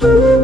বাঁশুরি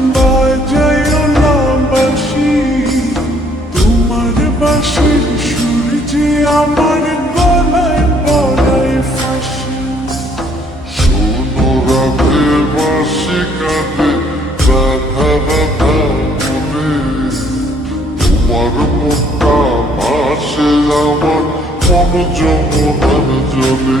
ভাসে আমার মন যমুনার জলে।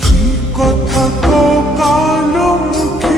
কি কথা কালো মুখে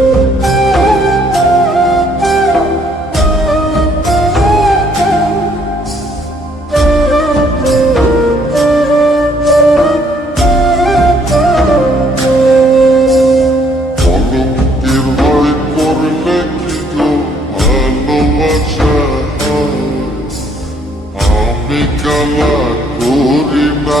কালা করি না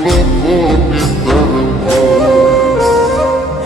কোনো নিতার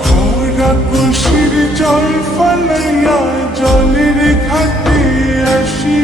ভরা খুশির জল ফলাইয়া জলের ঘাটে আসি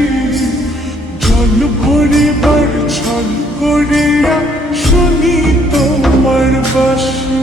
জল ভরিবার ছল করিয়া শুনি তোমার বাসি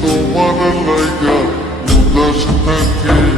তোমার লাগা উদাস থাকে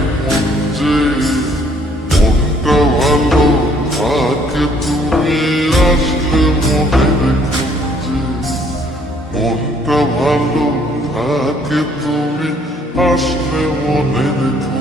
মনটা ভালো থাকে তুমি আসলে মনের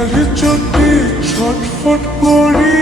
ব্যথার চোটে ছটফট করি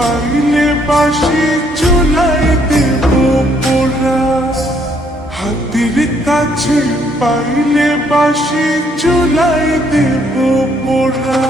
পাইলে বাসি চুলাই দেব পোড়া। হাতির কাছে পাইলে বাসি চুলাই দেব পোড়া।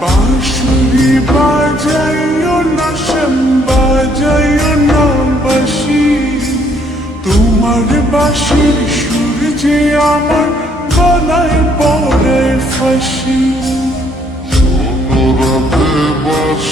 বাঁশুরি বাজাইও না, শ্যাম বাজাইও না বাসি তোমার বাঁশির সুর যে আমার গলায় পড়ে ফাঁসি। বাসি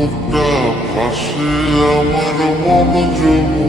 mutlaka Karşıya varım olacağım